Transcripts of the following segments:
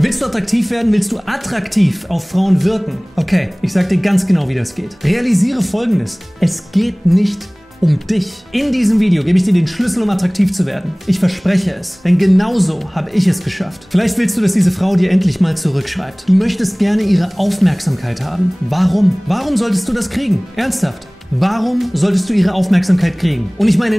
Willst du attraktiv werden? Willst du attraktiv auf Frauen wirken? Okay, ich sag dir ganz genau, wie das geht. Realisiere folgendes. Es geht nicht um dich. In diesem Video gebe ich dir den Schlüssel, um attraktiv zu werden. Ich verspreche es, denn genauso habe ich es geschafft. Vielleicht willst du, dass diese Frau dir endlich mal zurückschreibt. Du möchtest gerne ihre Aufmerksamkeit haben. Warum? Warum solltest du das kriegen? Ernsthaft. Warum solltest du ihre Aufmerksamkeit kriegen? Und ich meine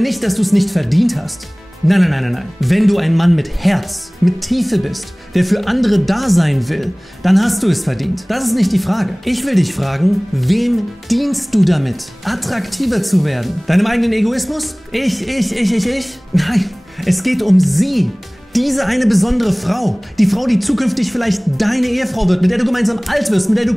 nicht, dass du es nicht verdient hast. Nein, nein, nein, nein, nein. Wenn du ein Mann mit Herz, mit Tiefe bist, der für andere da sein will, dann hast du es verdient. Das ist nicht die Frage. Ich will dich fragen, wem dienst du damit, attraktiver zu werden? Deinem eigenen Egoismus? Ich, ich, ich, ich, ich? Nein, es geht um sie. Diese eine besondere Frau, die Frau, die zukünftig vielleicht deine Ehefrau wird, mit der du gemeinsam alt wirst, mit der du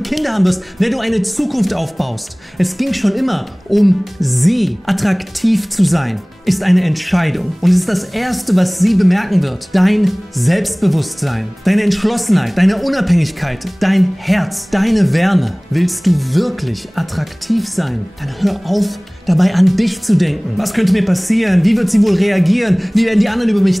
Kinder haben wirst, mit der du eine Zukunft aufbaust. Es ging schon immer um sie, attraktiv zu sein ist eine Entscheidung. Und es ist das Erste, was sie bemerken wird. Dein Selbstbewusstsein, deine Entschlossenheit, deine Unabhängigkeit, dein Herz, deine Wärme. Willst du wirklich attraktiv sein? Dann hör auf, dabei an dich zu denken. Was könnte mir passieren? Wie wird sie wohl reagieren? Wie werden die anderen über mich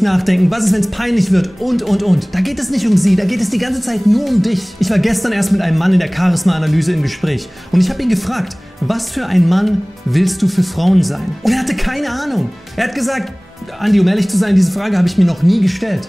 nachdenken? Was ist, wenn es peinlich wird? Und, und, und. Da geht es nicht um sie, da geht es die ganze Zeit nur um dich. Ich war gestern erst mit einem Mann in der Charisma-Analyse im Gespräch und ich habe ihn gefragt, was für ein Mann willst du für Frauen sein? Und er hatte keine Ahnung. Er hat gesagt, Andi, um ehrlich zu sein, diese Frage habe ich mir noch nie gestellt.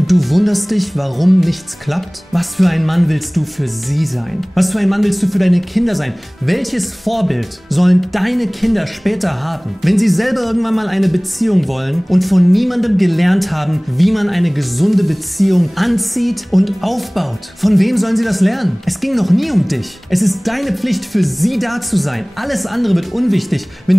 Und du wunderst dich, warum nichts klappt? Was für ein Mann willst du für sie sein? Was für ein Mann willst du für deine Kinder sein? Welches Vorbild sollen deine Kinder später haben, wenn sie selber irgendwann mal eine Beziehung wollen und von niemandem gelernt haben, wie man eine gesunde Beziehung anzieht und aufbaut? Von wem sollen sie das lernen? Es ging noch nie um dich. Es ist deine Pflicht, für sie da zu sein. Alles andere wird unwichtig, wenn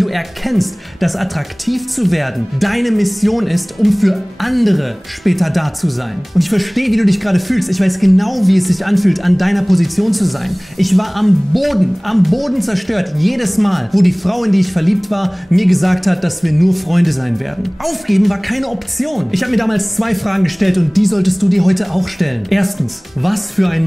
du erkennst, dass attraktiv zu werden deine Mission ist, um für andere später da zu sein sein. Und ich verstehe, wie du dich gerade fühlst. Ich weiß genau, wie es sich anfühlt, an deiner Position zu sein. Ich war am Boden, am Boden zerstört, jedes Mal, wo die Frau, in die ich verliebt war, mir gesagt hat, dass wir nur Freunde sein werden. Aufgeben war keine Option. Ich habe mir damals zwei Fragen gestellt und die solltest du dir heute auch stellen. Erstens, was für ein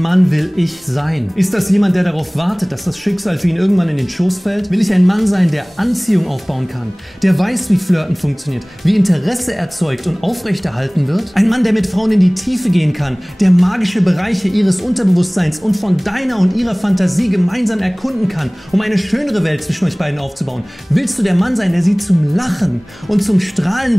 Mann will ich sein? Ist das jemand, der darauf wartet, dass das Schicksal für ihn irgendwann in den Schoß fällt? Will ich ein Mann sein, der Anziehung aufbauen kann, der weiß, wie Flirten funktioniert, wie Interesse erzeugt und aufrechterhalten wird? Ein Mann, der mit mit Frauen in die Tiefe gehen kann, der magische Bereiche ihres Unterbewusstseins und von deiner und ihrer Fantasie gemeinsam erkunden kann, um eine schönere Welt zwischen euch beiden aufzubauen? Willst du der Mann sein, der sie zum Lachen und zum Strahlen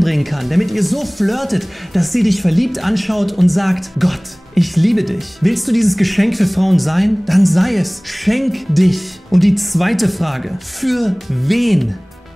bringen kann, der mit ihr so flirtet, dass sie dich verliebt anschaut und sagt, Gott, ich liebe dich. Willst du dieses Geschenk für Frauen sein? Dann sei es. Schenk dich. Und die zweite Frage, für wen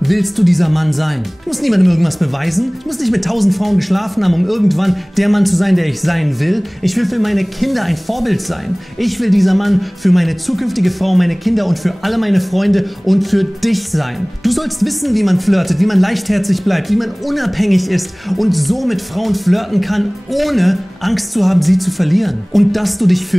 willst du dieser Mann sein? Ich muss niemandem irgendwas beweisen. Ich muss nicht mit tausend Frauen geschlafen haben, um irgendwann der Mann zu sein, der ich sein will. Ich will für meine Kinder ein Vorbild sein. Ich will dieser Mann für meine zukünftige Frau, meine Kinder und für alle meine Freunde und für dich sein. Du sollst wissen, wie man flirtet, wie man leichtherzig bleibt, wie man unabhängig ist und so mit Frauen flirten kann, ohne Angst zu haben, sie zu verlieren. Und dass du dich für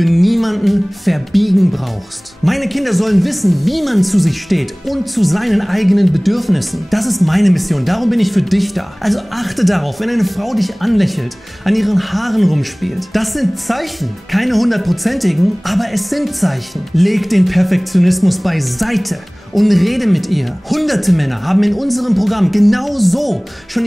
niemanden verbiegen brauchst. Meine Kinder sollen wissen, wie man zu sich steht und zu seinen eigenen Bedürfnissen Bedürfnissen. Das ist meine Mission, darum bin ich für dich da. Also achte darauf, wenn eine Frau dich anlächelt, an ihren Haaren rumspielt. Das sind Zeichen, keine hundertprozentigen, aber es sind Zeichen. Leg den Perfektionismus beiseite und rede mit ihr. Hunderte Männer haben in unserem Programm genau so schon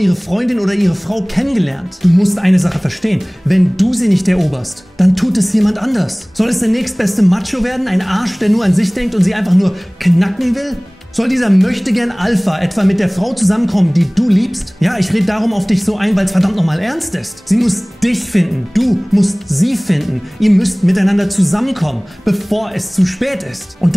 ihre Freundin oder ihre Frau kennengelernt. Du musst eine Sache verstehen. Wenn du sie nicht eroberst, dann tut es jemand anders. Soll es der nächstbeste Macho werden? Ein Arsch, der nur an sich denkt und sie einfach nur knacken will? Soll dieser Möchtegern Alpha etwa mit der Frau zusammenkommen, die du liebst? Ja, ich rede darum auf dich so ein, weil es verdammt nochmal ernst ist. Sie muss dich finden, du musst sie finden. Ihr müsst miteinander zusammenkommen, bevor es zu spät ist. Und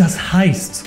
das heißt,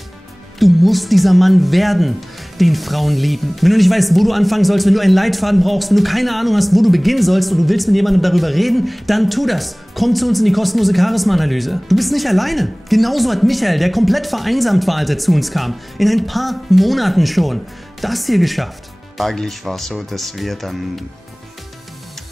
du musst dieser Mann werden den Frauen lieben. Wenn du nicht weißt, wo du anfangen sollst, wenn du einen Leitfaden brauchst, wenn du keine Ahnung hast, wo du beginnen sollst und du willst mit jemandem darüber reden, dann tu das. Komm zu uns in die kostenlose Charisma-Analyse. Du bist nicht alleine. Genauso hat Michael, der komplett vereinsamt war, als er zu uns kam, in ein paar Monaten schon das hier geschafft. Eigentlich war es so, dass wir dann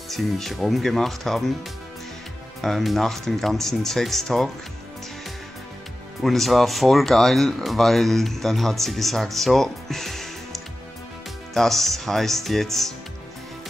ziemlich rumgemacht haben ähm, nach dem ganzen Sex-Talk. Und es war voll geil, weil dann hat sie gesagt, so, das heißt jetzt,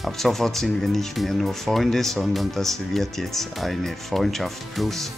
ab sofort sind wir nicht mehr nur Freunde, sondern das wird jetzt eine Freundschaft plus.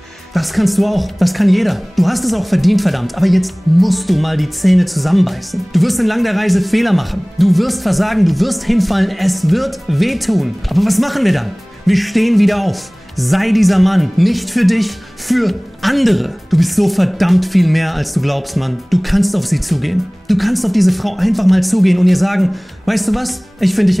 Das kannst du auch, das kann jeder. Du hast es auch verdient, verdammt. Aber jetzt musst du mal die Zähne zusammenbeißen. Du wirst entlang der Reise Fehler machen. Du wirst versagen, du wirst hinfallen, es wird wehtun. Aber was machen wir dann? Wir stehen wieder auf. Sei dieser Mann, nicht für dich, für andere. Du bist so verdammt viel mehr, als du glaubst, Mann. Du kannst auf sie zugehen. Du kannst auf diese Frau einfach mal zugehen und ihr sagen, weißt du was? Ich finde dich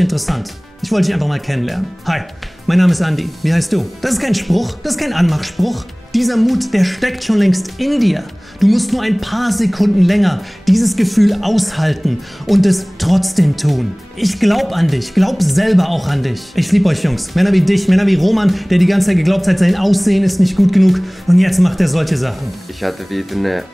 interessant. Ich wollte dich einfach mal kennenlernen. Hi, mein Name ist Andy. Wie heißt du? Das ist kein Spruch, das ist kein Anmachspruch. Dieser Mut, der steckt schon längst in dir. Du musst nur ein paar Sekunden länger dieses Gefühl aushalten und es trotzdem tun. Ich glaub an dich, glaub selber auch an dich. Ich liebe euch Jungs, Männer wie dich, Männer wie Roman, der die ganze Zeit geglaubt hat, sein Aussehen ist nicht gut genug und jetzt macht er solche Sachen. Ich hatte wieder eine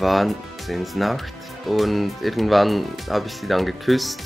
Wahnsinnsnacht und irgendwann habe ich sie dann geküsst.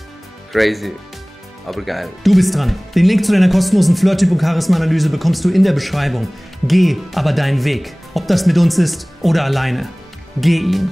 Crazy, aber geil. Du bist dran. Den Link zu deiner kostenlosen Flirt-Typ- und Charisma-Analyse bekommst du in der Beschreibung. Geh aber deinen Weg, ob das mit uns ist oder alleine. Geh ihn.